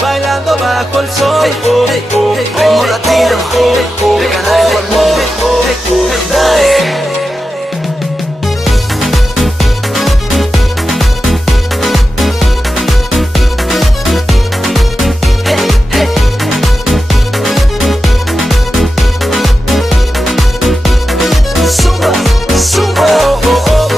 Bailando bajo el sol, ritmo latino, le ganaremos al mundo.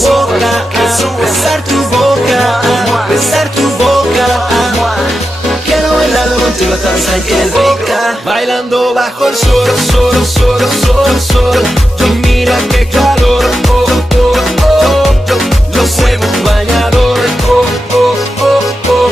Boca que. Besar tu boca Besar tu boca. Quiero bailar contigo hasta tu boca Bailando bajo el sol, sol, sol, sol, sol. Yo mira qué calor oh, oh, oh, Yo, yo soy un bañador oh, oh, oh, oh.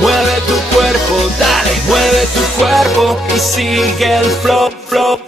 Mueve tu cuerpo, dale, mueve tu cuerpo Y sigue el flow, flow,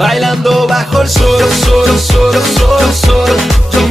Bailando bajo el sol, sol, sol, sol, sol Yo mira